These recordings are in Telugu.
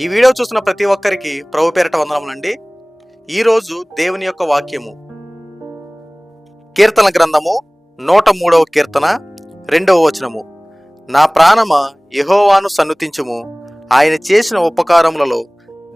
ఈ వీడియో చూస్తున్న ప్రతి ఒక్కరికి ప్రభు పేరట వందనములండి. ఈరోజు దేవుని యొక్క వాక్యము. కీర్తన గ్రంథము నూట మూడవ కీర్తన రెండవ వచనము. నా ప్రాణమ యహోవాను సన్నుతించుము. ఆయన చేసిన ఉపకారములలో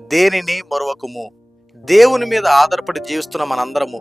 దేనిని మరొకము దేవుని మీద ఆధారపడి జీవిస్తున్న మనందరము.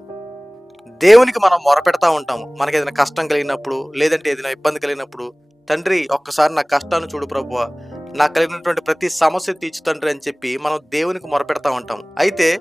దేవునికి మనం మొరపెడతా ఉంటాము. మనకి ఏదైనా కష్టం కలిగినప్పుడు లేదంటే ఏదైనా ఇబ్బంది కలిగినప్పుడు తండ్రి ఒక్కసారి నా కష్టాన్ని చూడు ప్రభువా. నాకు కలిగినటువంటి ప్రతి సమస్య తీర్చు తండ్రి అని చెప్పి మనం దేవునికి మొరపెడతా ఉంటాం. అయితే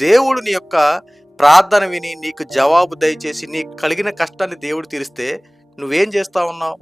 దేవుడు నీ యొక్క ప్రార్థన విని నీకు జవాబు దయచేసి నీకు కలిగిన కష్టాన్ని దేవుడు తీరిస్తే నువ్వేం చేస్తా ఉన్నావు?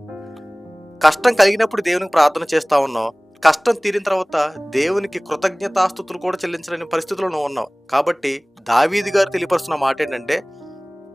కష్టం కలిగినప్పుడు దేవునికి ప్రార్థన చేస్తా ఉన్నావు. కష్టం తీరిన తర్వాత దేవునికి కృతజ్ఞతాస్థుతులు కూడా చెల్లించలేని పరిస్థితుల్లో నువ్వు ఉన్నావు. కాబట్టి దావీది గారు తెలియపరుస్తున్న మాట ఏంటంటే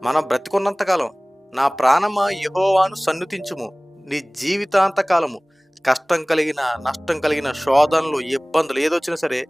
మనం బ్రతికున్నంతకాలం నా ప్రాణమా యహోవాను సన్నుతించుము. నీ జీవితాంతకాలము కష్టం కలిగిన నష్టం కలిగిన శోధనలు ఇబ్బందులు ఏదొచ్చినా సరే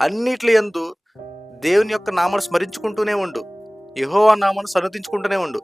అన్నిట్ల యందు దేవుని యొక్క నామను స్మరించుకుంటూనే ఉండు. యహో నామను సన్నతించుకుంటూనే ఉండు.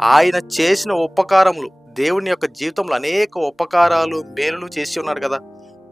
ఆయన చేసిన ఉపకారములు దేవుని యొక్క జీవితంలో అనేక ఉపకారాలు మేలులు చేసి ఉన్నారు కదా.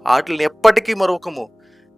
వాటిని ఎప్పటికీ మరొకము.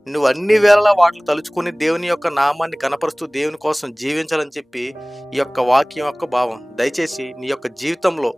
నువ్వు అన్ని వేళలా వాటిని తలుచుకుని దేవుని యొక్క నామాన్ని కనపరుస్తూ దేవుని కోసం జీవించాలని చెప్పి ఈ యొక్క వాక్యం యొక్క భావం. దయచేసి నీ యొక్క జీవితంలో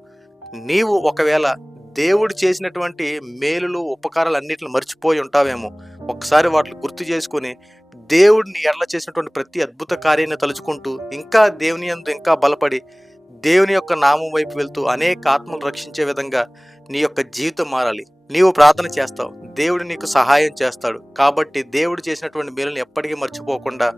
నీవు ఒకవేళ దేవుడు చేసినటువంటి మేలులు ఉపకారాలు అన్నిటిని మర్చిపోయి ఉంటావేమో. ఒకసారి వాటిని గుర్తు చేసుకుని దేవుడిని ఎడల చేసినటువంటి ప్రతి అద్భుత కార్యాన్ని తలుచుకుంటూ ఇంకా దేవుని యందు ఇంకా బలపడి దేవుని యొక్క నామం వైపు వెళ్తూ అనేక ఆత్మలు రక్షించే విధంగా నీ యొక్క జీవితం మారాలి. నీవు ప్రార్థన చేస్తావు. దేవుడు నీకు సహాయం చేస్తాడు. కాబట్టి దేవుడు చేసినటువంటి మేలుని ఎప్పటికీ మర్చిపోకుండా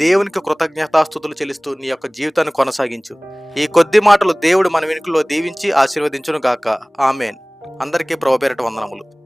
దేవునికి కృతజ్ఞతాస్థుతులు చెల్లిస్తూ నీ యొక్క జీవితాన్ని కొనసాగించు. ఈ కొద్ది మాటలు దేవుడు మన వెనుకలో దీవించి ఆశీర్వదించును గాక ఆమెన్. అందరికీ ప్రభు పేరట వందనములు.